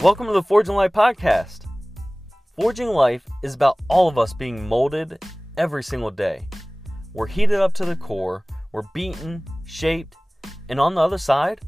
Welcome to the Forging Life podcast. Forging Life is about all of us being molded every single day. We're heated up to the core, we're beaten, shaped, and on the other side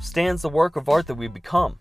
stands the work of art that we become.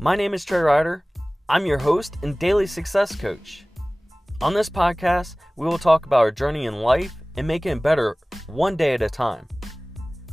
My name is Trey Ryder. I'm your host and daily success coach. On this podcast, we will talk about our journey in life and making it better one day at a time.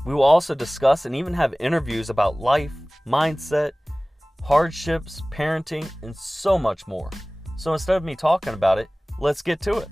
We will also discuss and even have interviews about life, mindset, hardships, parenting, and so much more. So instead of me talking about it, let's get to it.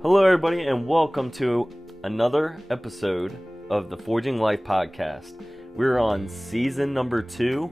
Hello, everybody, and welcome to another episode of the Forging Life podcast. We're on season number two,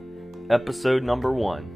episode number one.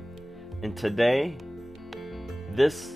And today, this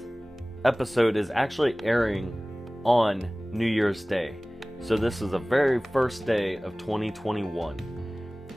episode is actually airing on New Year's Day. So, this is the very first day of 2021.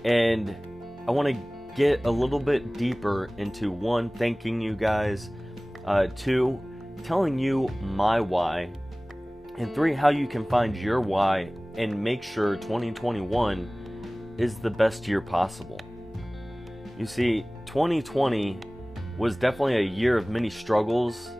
And I want to get a little bit deeper into one, thanking you guys, uh, two, telling you my why, and three, how you can find your why and make sure 2021 is the best year possible. You see, 2020 was definitely a year of many struggles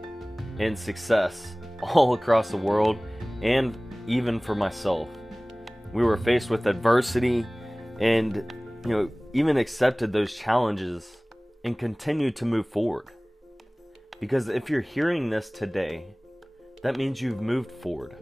and success all across the world and even for myself. We were faced with adversity and you know even accepted those challenges and continued to move forward. Because if you're hearing this today, that means you've moved forward.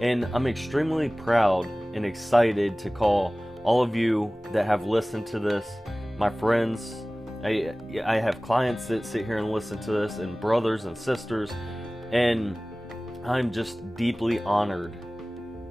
And I'm extremely proud and excited to call all of you that have listened to this, my friends. I, I have clients that sit here and listen to this, and brothers and sisters, and I'm just deeply honored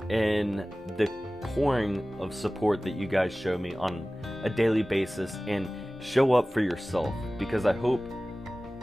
in the pouring of support that you guys show me on a daily basis and show up for yourself because I hope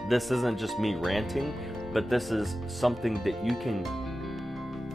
this isn't just me ranting, but this is something that you can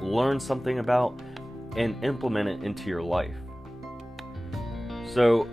learn something about and implement it into your life. So,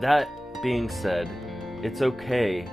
that being said, it's okay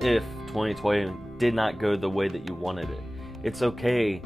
if 2020 did not go the way that you wanted it. It's okay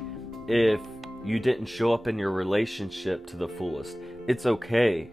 if you didn't show up in your relationship to the fullest. It's okay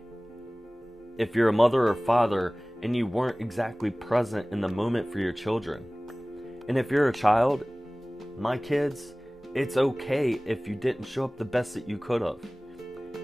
if you're a mother or father and you weren't exactly present in the moment for your children. And if you're a child, my kids, it's okay if you didn't show up the best that you could have.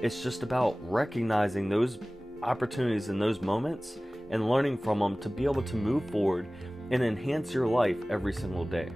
It's just about recognizing those opportunities in those moments and learning from them to be able to move forward and enhance your life every single day.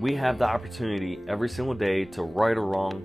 We have the opportunity every single day to right or wrong.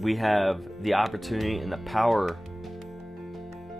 We have the opportunity and the power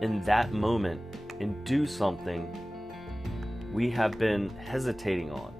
in that moment and do something we have been hesitating on.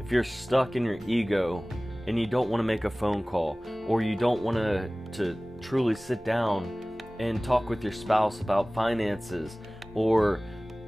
If you're stuck in your ego and you don't want to make a phone call or you don't want to, to truly sit down and talk with your spouse about finances or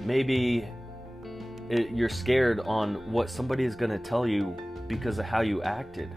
maybe it, you're scared on what somebody is going to tell you because of how you acted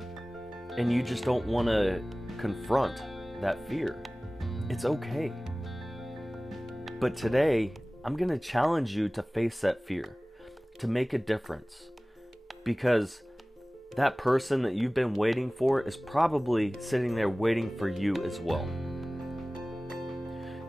and you just don't want to confront that fear. It's okay. But today, I'm going to challenge you to face that fear, to make a difference. Because that person that you've been waiting for is probably sitting there waiting for you as well.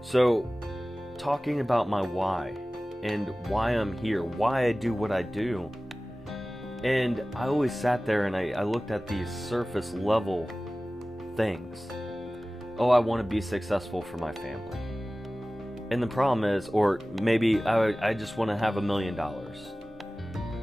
So, talking about my why and why I'm here, why I do what I do. And I always sat there and I, I looked at these surface level things. Oh, I want to be successful for my family. And the problem is, or maybe I, I just want to have a million dollars.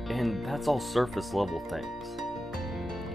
And that's all surface level things.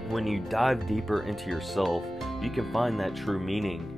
When you dive deeper into yourself, you can find that true meaning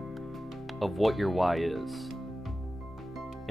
of what your why is.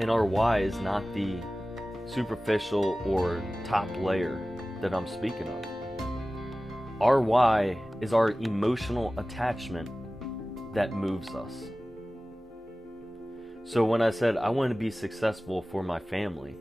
And our why is not the superficial or top layer that I'm speaking of. Our why is our emotional attachment that moves us. So when I said I want to be successful for my family,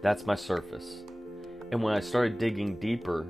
that's my surface. And when I started digging deeper,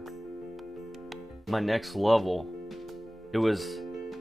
my next level, it was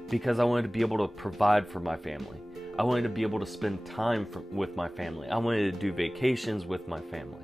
because I wanted to be able to provide for my family. I wanted to be able to spend time for, with my family. I wanted to do vacations with my family.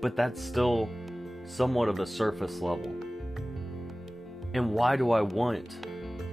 But that's still somewhat of a surface level. And why do I want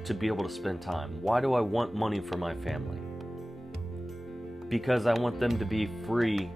to be able to spend time? Why do I want money for my family? Because I want them to be free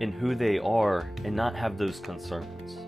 in who they are and not have those concerns.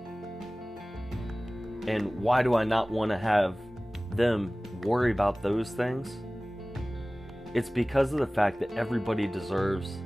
And why do I not want to have them worry about those things? It's because of the fact that everybody deserves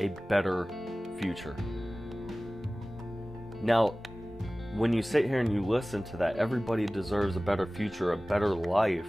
a better future. Now, when you sit here and you listen to that, everybody deserves a better future, a better life.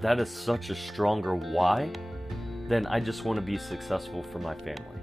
That is such a stronger why than I just want to be successful for my family.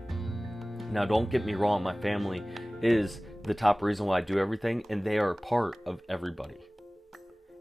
Now, don't get me wrong, my family is the top reason why I do everything, and they are a part of everybody.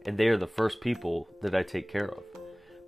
And they are the first people that I take care of.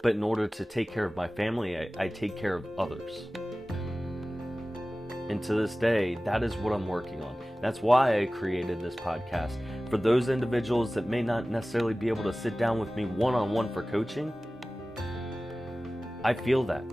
But in order to take care of my family, I, I take care of others. And to this day, that is what I'm working on. That's why I created this podcast. For those individuals that may not necessarily be able to sit down with me one on one for coaching, I feel that.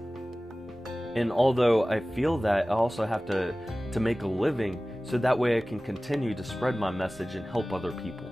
And although I feel that, I also have to, to make a living so that way I can continue to spread my message and help other people.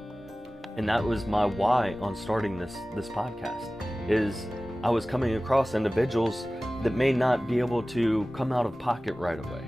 And that was my why on starting this this podcast is I was coming across individuals that may not be able to come out of pocket right away.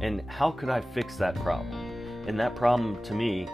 And how could I fix that problem? And that problem to me,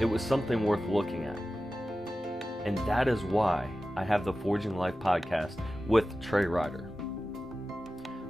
it was something worth looking at. And that is why I have the Forging Life podcast with Trey Ryder.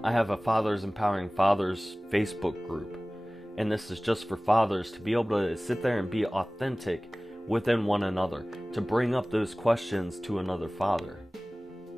I have a Fathers Empowering Fathers Facebook group. And this is just for fathers to be able to sit there and be authentic within one another, to bring up those questions to another father.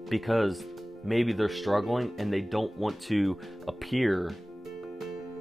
Because maybe they're struggling and they don't want to appear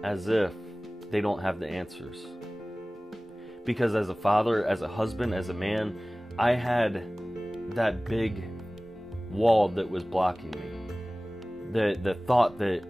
as if they don't have the answers. Because as a father, as a husband, as a man, I had that big wall that was blocking me. The the thought that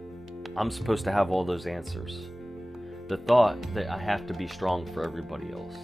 I'm supposed to have all those answers. The thought that I have to be strong for everybody else.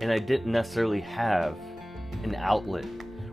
And I didn't necessarily have an outlet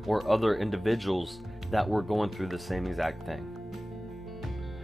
or other individuals that were going through the same exact thing.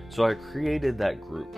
So I created that group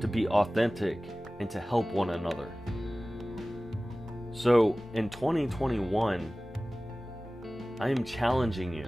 to be authentic and to help one another. So in 2021, I am challenging you.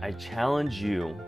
I challenge you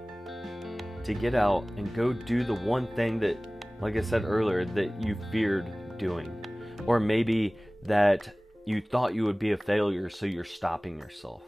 to get out and go do the one thing that, like I said earlier, that you feared doing. Or maybe that you thought you would be a failure, so you're stopping yourself.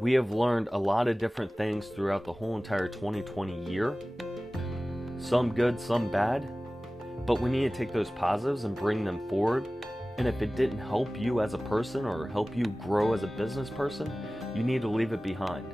We have learned a lot of different things throughout the whole entire 2020 year. Some good, some bad. But we need to take those positives and bring them forward. And if it didn't help you as a person or help you grow as a business person, you need to leave it behind.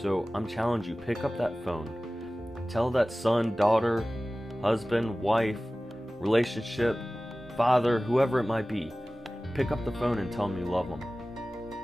So I'm challenging you pick up that phone. Tell that son, daughter, husband, wife, relationship, father, whoever it might be. Pick up the phone and tell them you love them.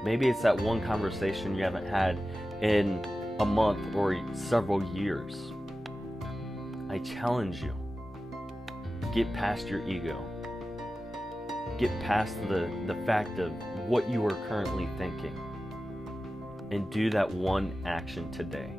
Maybe it's that one conversation you haven't had in a month or several years. I challenge you. Get past your ego. Get past the, the fact of what you are currently thinking. And do that one action today.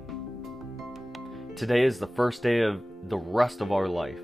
Today is the first day of the rest of our life.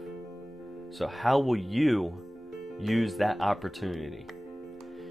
So, how will you use that opportunity?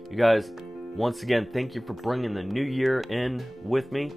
You guys, once again, thank you for bringing the new year in with me.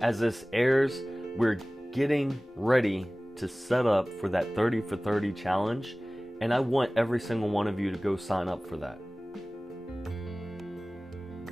As this airs, we're getting ready to set up for that 30 for 30 challenge, and I want every single one of you to go sign up for that.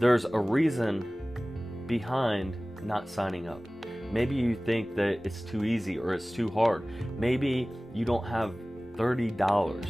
There's a reason behind not signing up. Maybe you think that it's too easy or it's too hard. Maybe you don't have $30.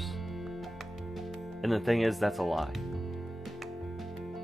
And the thing is, that's a lie.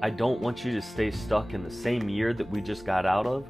I don't want you to stay stuck in the same year that we just got out of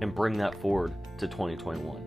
and bring that forward to 2021.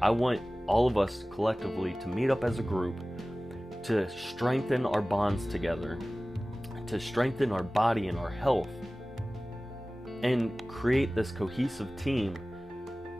I want all of us collectively to meet up as a group to strengthen our bonds together, to strengthen our body and our health, and create this cohesive team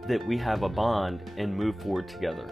that we have a bond and move forward together.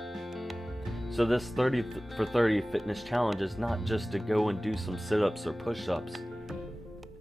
So, this 30 for 30 fitness challenge is not just to go and do some sit ups or push ups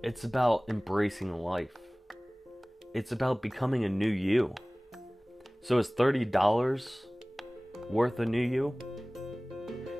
it's about embracing life. It's about becoming a new you. So is $30 worth a new you?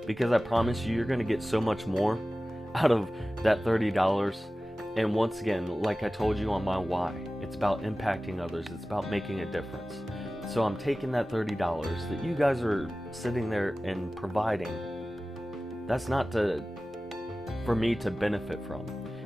Because I promise you, you're going to get so much more out of that $30. And once again, like I told you on my why, it's about impacting others, it's about making a difference. So I'm taking that $30 that you guys are sitting there and providing. That's not to for me to benefit from.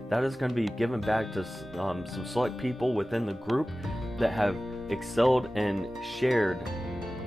That is going to be given back to um, some select people within the group that have excelled and shared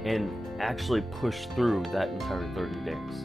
and actually pushed through that entire 30 days.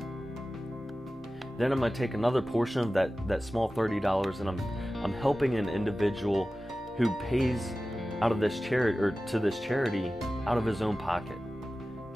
Then I'm going to take another portion of that, that small $30 and I'm, I'm helping an individual who pays out of this charity or to this charity out of his own pocket.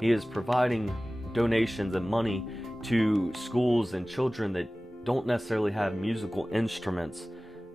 He is providing donations and money to schools and children that don't necessarily have musical instruments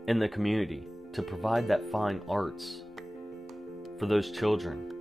in the community to provide that fine arts for those children.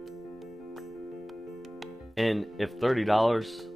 And if $30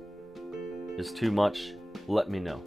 is too much, let me know.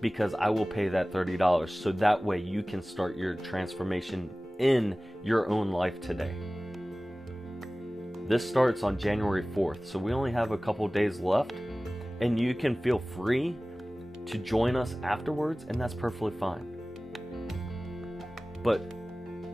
Because I will pay that $30 so that way you can start your transformation in your own life today. This starts on January 4th, so we only have a couple days left, and you can feel free to join us afterwards, and that's perfectly fine. But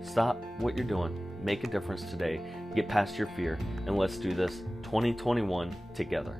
stop what you're doing, make a difference today, get past your fear, and let's do this 2021 together.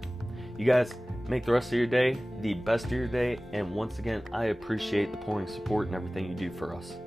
You guys make the rest of your day the best of your day, and once again, I appreciate the pouring support and everything you do for us.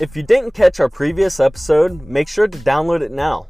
If you didn't catch our previous episode, make sure to download it now.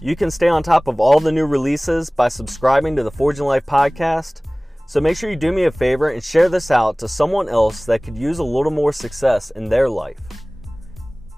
You can stay on top of all the new releases by subscribing to the Forging Life podcast. So make sure you do me a favor and share this out to someone else that could use a little more success in their life.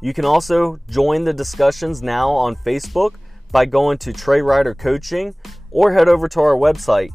You can also join the discussions now on Facebook by going to Trey Ryder Coaching or head over to our website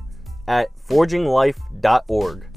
at forginglife.org.